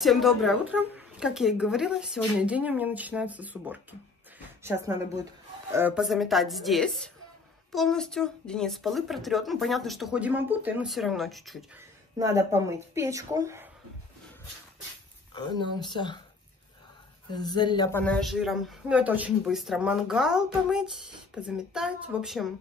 Всем доброе утро. Как я и говорила, сегодня день у меня начинается с уборки. Сейчас надо будет э, позаметать здесь полностью. Денис полы протрет. Ну, понятно, что ходим обутые, но все равно чуть-чуть. Надо помыть печку. Она вся заляпанная жиром. Ну, это очень быстро. Мангал помыть, позаметать. В общем,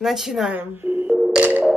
начинаем. Все,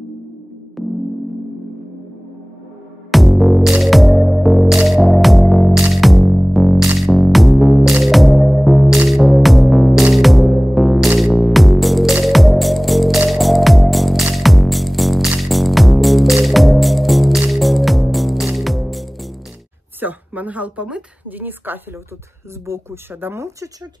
помыт. Денис Кафелев тут сбоку еще домыл чуть-чуть.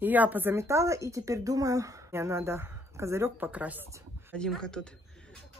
Я позаметала. И теперь думаю, мне надо козырек покрасить. Димка тут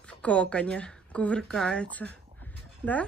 в коконе кувыркается. Да?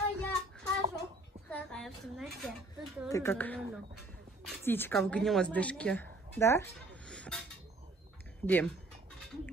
А я хожу такая в темноте. Ты как птичка в гнездышке. Да? Дим,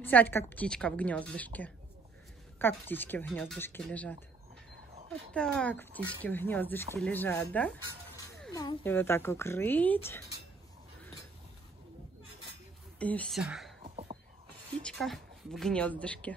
сядь как птичка в гнездышке. Как птички в гнездышке лежат? Вот так птички в гнездышке лежат, да? Да. И вот так укрыть. И все. Птичка в гнездышке.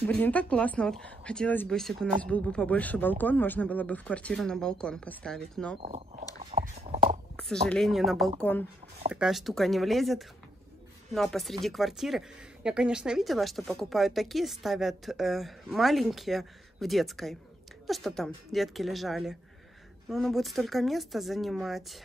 Блин, так классно. Вот хотелось бы, если бы у нас был бы побольше балкон, можно было бы в квартиру на балкон поставить. Но, к сожалению, на балкон такая штука не влезет. Ну, а посреди квартиры... Я, конечно, видела, что покупают такие, ставят э, маленькие в детской. Ну, что там, детки лежали. Но оно будет столько места занимать.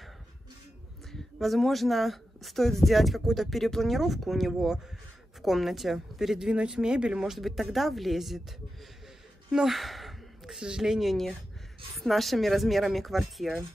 Возможно, стоит сделать какую-то перепланировку у него в комнате, передвинуть мебель, может быть, тогда влезет. Но, к сожалению, не с нашими размерами квартиры.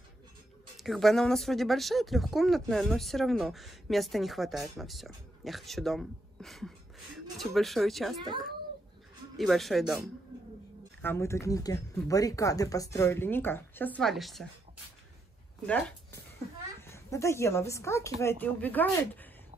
Как бы она у нас вроде большая, трехкомнатная, но все равно места не хватает на все. Я хочу дом. Хочу большой участок и большой дом. А мы тут, Нике, баррикады построили. Ника, сейчас свалишься. Да? Надоело. Выскакивает и убегает.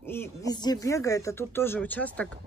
И везде бегает. А тут тоже участок.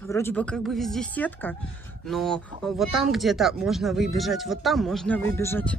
Вроде бы как бы везде сетка. Но вот там где-то можно выбежать. Вот там можно выбежать.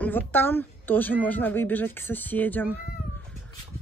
Вот там тоже можно выбежать к соседям.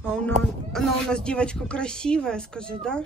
А она, она у нас девочка красивая, скажи, да?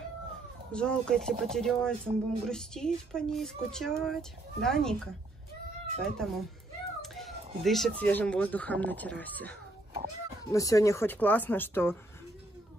Жалко, если потеряется, мы будем грустить по ней, скучать. Да, Ника? Поэтому дышит свежим воздухом на террасе. Но сегодня хоть классно, что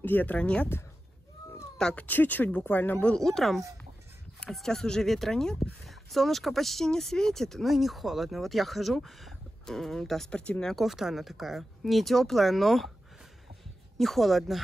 ветра нет. Так, чуть-чуть буквально был утром, а сейчас уже ветра нет. Солнышко почти не светит, но и не холодно. Вот я хожу, да, спортивная кофта, она такая не теплая, но не холодно.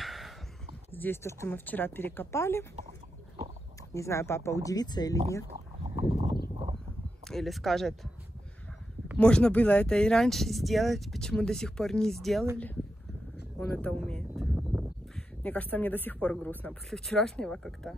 Здесь то, что мы вчера перекопали. Не знаю, папа удивится или нет. Или скажет, можно было это и раньше сделать, почему до сих пор не сделали. Он это умеет. Мне кажется, мне до сих пор грустно после вчерашнего как-то.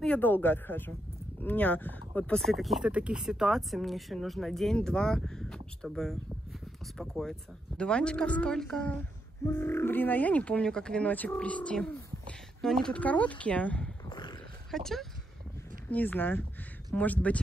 Ну, я долго отхожу. У меня вот после каких-то таких ситуаций мне еще нужно день-два, чтобы успокоиться. Дуванчиков сколько? Блин, а я не помню, как веночек плести. Но они тут короткие. Хотя, не знаю. Может быть,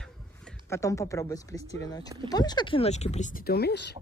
потом попробую сплести веночек. Ты помнишь, как веночки плести? Ты умеешь?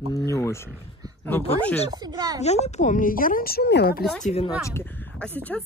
Не очень. Ну, А, вообще, Сыграем. Я не помню. Я раньше умела А плести веночки. А сейчас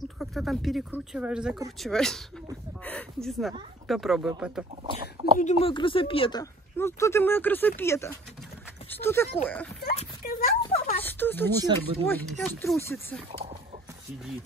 вот как-то там перекручиваешь, закручиваешь. Не знаю. Попробую потом. Ну, ты моя красопета. Ну, что ты моя красопета? Что такое? Что случилось? Ой, я ж трусится. Сиди.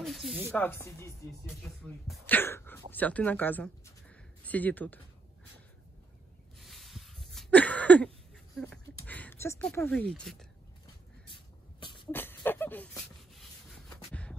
Выйти? Никак сиди здесь, я выйду. Все, ты наказан. Сиди тут. Сейчас папа выйдет.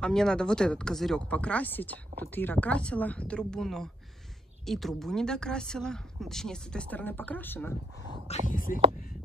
А мне надо вот этот козырек покрасить. Тут Ира красила трубу, но и трубу не докрасила. Ну, точнее, с этой стороны покрашена. А если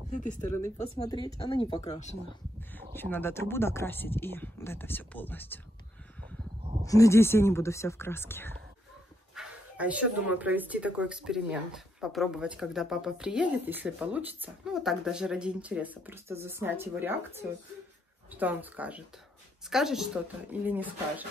с этой стороны посмотреть, она не покрашена. Еще надо трубу докрасить и вот это все полностью. Надеюсь, я не буду все в краске. А еще думаю провести такой эксперимент. Попробовать, когда папа приедет, если получится. Ну, вот так даже ради интереса. Просто заснять его реакцию. Что он скажет. Скажет что-то или не скажет.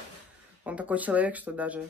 Он такой человек, что даже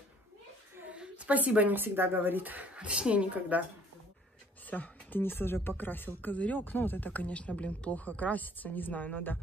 спасибо не всегда говорит. Точнее, никогда. Все, Денис уже покрасил козырек. Ну, вот это, конечно, блин, плохо красится. Не знаю, надо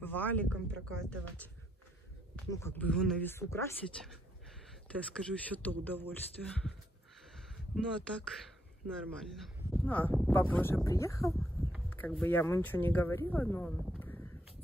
валиком прокатывать. Ну, как бы его на весу красить то я скажу еще то удовольствие. Ну а так нормально. Ну а папа уже приехал. Как бы я ему ничего не говорила, но он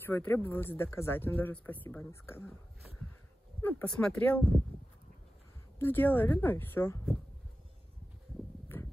чего и требовалось доказать. Он даже спасибо не сказал. Ну, посмотрел, сделали, ну и все.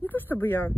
Не то чтобы я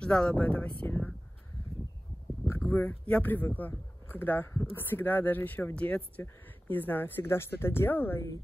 ждала бы этого сильно. Как бы я привыкла, когда всегда, даже еще в детстве, не знаю, всегда что-то делала и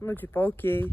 ну, типа, окей,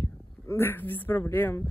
без проблем.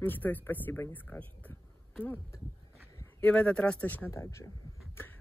Никто и спасибо не скажет. Ну, вот. И в этот раз точно так же.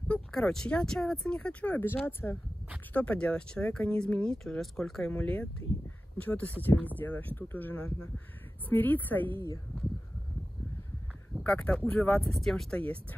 Ну, короче, я отчаиваться не хочу, обижаться. Что поделаешь, человека не изменить уже сколько ему лет, и ничего ты с этим не сделаешь. Тут уже нужно смириться и как-то уживаться с тем, что есть.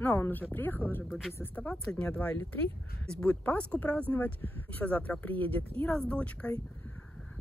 Но он уже приехал, уже будет здесь оставаться дня два или три. Здесь будет Пасху праздновать. Еще завтра приедет Ира с дочкой.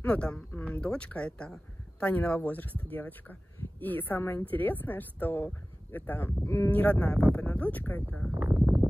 Ну, там, дочка это Таниного возраста девочка. И самое интересное, что это не родная папина дочка, это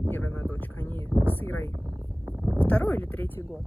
Ирина дочка. Они с Ирой второй или третий год.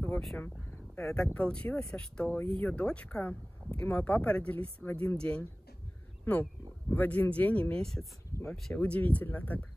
В общем, э, так получилось, что ее дочка и мой папа родились в один день. Ну, в один день и месяц. Вообще удивительно так.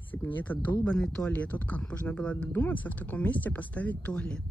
Если бы не этот долбанный туалет, вот как можно было додуматься в таком месте поставить туалет?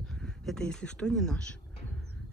Это, если что, не наш.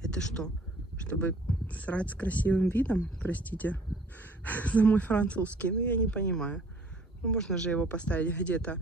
Это что? Чтобы срать с красивым видом? Простите за мой французский. Ну, я не понимаю. Ну, можно же его поставить где-то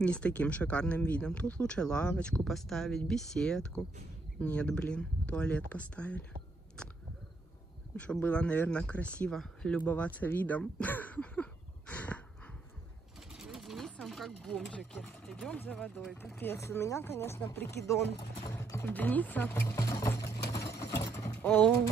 не с таким шикарным видом. Тут лучше лавочку поставить, беседку. Нет, блин, туалет поставили. Чтобы было, наверное, красиво любоваться видом. Мы с Денисом как бомжики. Идем за водой. Капец. У меня, конечно, прикидон. У Дениса... О,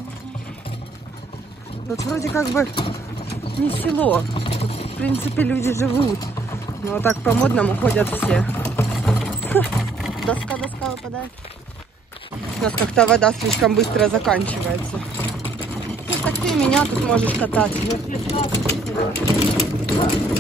Тут вроде как бы не село. Тут, в принципе, люди живут. Но вот так по-модному ходят все. Доска, доска выпадает. У нас как-то вода слишком быстро заканчивается. Ты и меня тут можешь катать.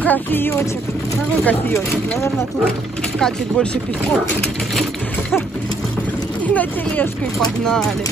Кофеечек. Какой кофеечек? Наверное, тут катит больше песков. И на тележкой погнали.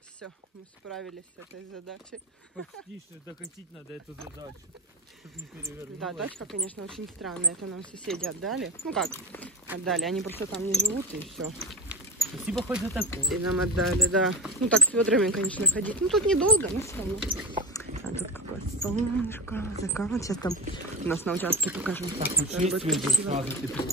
Все, мы справились с этой задачей. Почти что докатить надо эту задачу, чтобы не перевернулась. Да, тачка, конечно, очень странная. Это нам соседи отдали. Ну как, отдали. Они просто там не живут и все. Спасибо хоть за такую. И нам отдали, да. Ну так с ведрами, конечно, ходить. Ну тут недолго, но все равно. А тут какое-то солнышко, закат. Сейчас там у нас на участке покажу. Так, ну.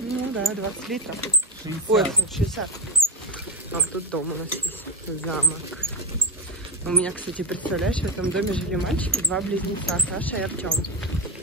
Ну да, 20 литров. 60. Ой, фу, 60. А тут дом у нас есть, замок. У меня, кстати, представляешь, в этом доме жили мальчики, два близнеца, Саша и Артем.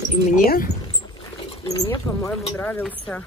И мне, и мне, по-моему, нравился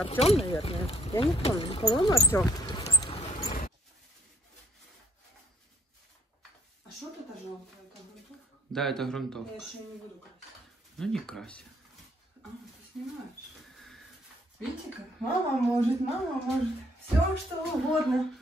Артем, наверное. Я не помню. По-моему, Артем. А что тут желтое? Это грунтовка? Да, это грунтовка. Я еще не буду красить. Ну не крася. А, ты снимаешь. Видите как? Мама может, мама может. Все, что угодно.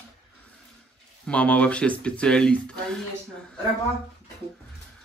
Мама вообще специалист. Конечно. Раба.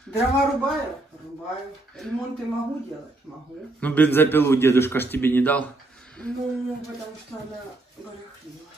Дрова рубаю? Рубаю. Ремонты могу делать? Могу. Ну бензопилу дедушка ж тебе не дал. Ну, потому что она барахлила.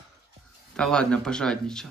Да ладно, пожадничал.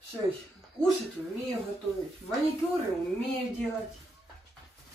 Все, кушать умею готовить, маникюры умею делать.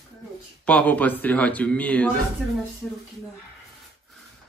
Короче, Папу подстригать да? мастер на все руки, да.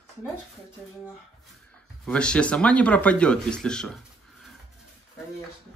Представляешь, какая у тебя жена? Вообще сама не пропадет, если что. Конечно.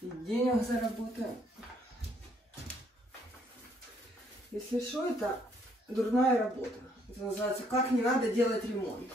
И денег заработаем. Если что, это дурная работа. Это называется «Как не надо делать ремонт».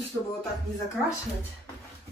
Чтобы вот так не закрашивать,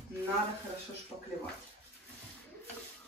надо хорошо шпаклевать.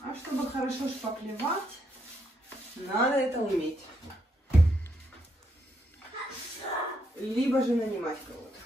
А чтобы хорошо шпаклевать, надо это уметь. Либо же нанимать кого-то.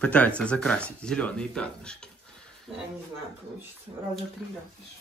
Пытается закрасить зеленые пятнышки. Я не знаю, получится. Раза три разве что.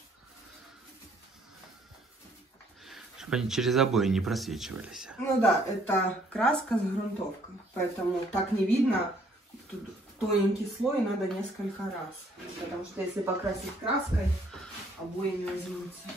Чтобы они через обои не просвечивались. Ну да, это краска с грунтовкой. Поэтому так не видно. Тут тоненький слой надо несколько раз. Потому что если покрасить краской, обои не возьмутся.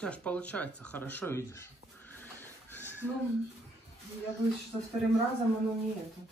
Тебя же получается хорошо, видишь. Ну, я боюсь, что вторым разом оно не этот.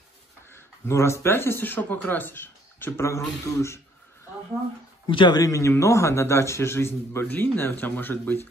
Ну раз пять, если что, покрасишь. Че прогрунтуешь. Ага. У тебя времени много, на даче жизнь длинная у тебя может быть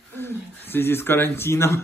в связи с карантином.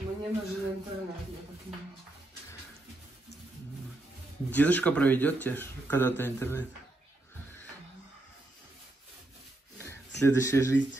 Мне нужен интернет, я так понимаю. Дедушка проведет тебе когда-то интернет. Следующая жизнь.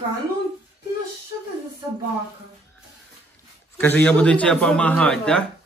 Ника, ну, ну что ты за собака? Скажи, я буду тебе помогать, да?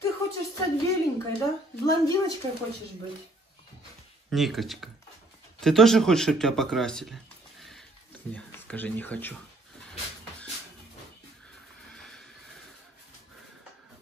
Ты хочешь стать беленькой, да? Блондиночкой хочешь быть? Никочка, ты тоже хочешь, чтобы тебя покрасили? Не, скажи, не хочу.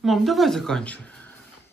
Мам, давай заканчивай.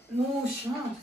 Ну, сейчас.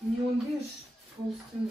Не видишь, полстены.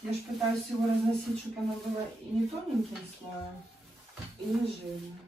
Я ж пытаюсь его разносить, чтобы оно было и не тоненьким слоем, и не жирным.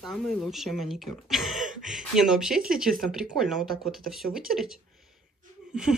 Самый лучший маникюр. Не, ну вообще, если честно, прикольно вот так вот это все вытереть.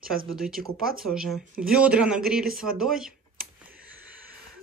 Сейчас буду идти купаться уже. Ведра нагрели с водой.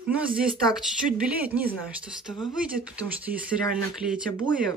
Но здесь так чуть-чуть белеет. Не знаю, что с этого выйдет, потому что если реально клеить обои,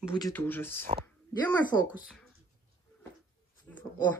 будет ужас. Где мой фокус? О!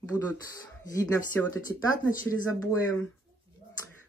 Будут видно все вот эти пятна через обои.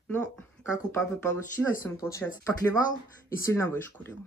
Но как у папы получилось, он, получается, поклевал и сильно вышкурил.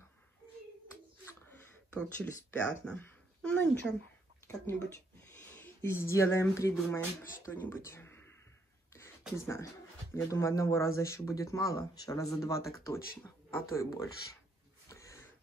Получились пятна. Ну, ничего, как-нибудь сделаем, придумаем что-нибудь. Не знаю. Я думаю, одного раза еще будет мало. Еще раза два так точно. А то и больше.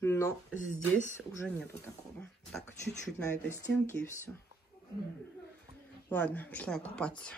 Но здесь уже нету такого. Так, чуть-чуть на этой стенке и все. Ладно, пошла я купаться.